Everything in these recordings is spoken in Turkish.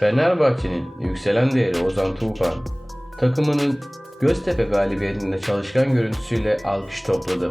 Fenerbahçe'nin yükselen değeri Ozan Tufan, takımının Göztepe galibiyetinde çalışkan görüntüsüyle alkış topladı.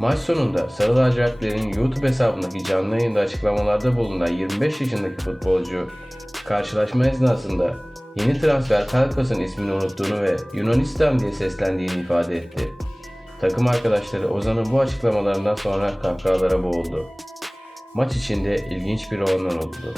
Maç sonunda Sarı Lacivertlerin YouTube hesabındaki canlı yayında açıklamalarda bulunan 25 yaşındaki futbolcu, karşılaşma esnasında yeni transfer Pelkas'ın ismini unuttuğunu ve Yunanistan diye seslendiğini ifade etti. Takım arkadaşları Ozan'ın bu açıklamalarından sonra kahkahalara boğuldu. Maç içinde ilginç bir olanlar oldu.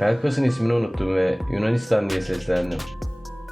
Pelkas'ın ismini unuttum ve Yunanistan diye seslendim.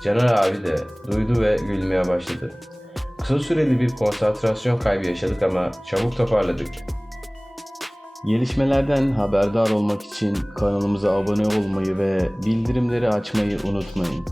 Caner abi de duydu ve gülmeye başladı. Kısa süreli bir konsantrasyon kaybı yaşadık ama çabuk toparladık. Gelişmelerden haberdar olmak için kanalımıza abone olmayı ve bildirimleri açmayı unutmayın.